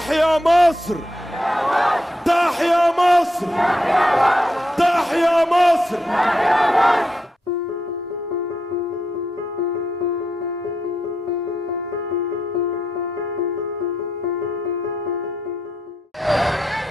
تحيا مصر. تحيا مصر. تحيا مصر.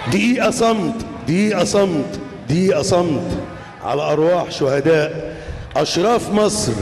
دقيقة صمت دقيقة صمت دقيقة صمت على أرواح شهداء. أشراف مصر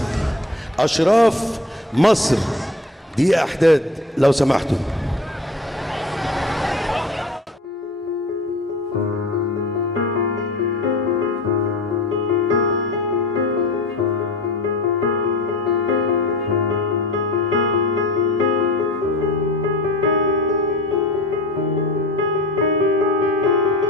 أشراف مصر. دقيقة أحداد لو سمحتوا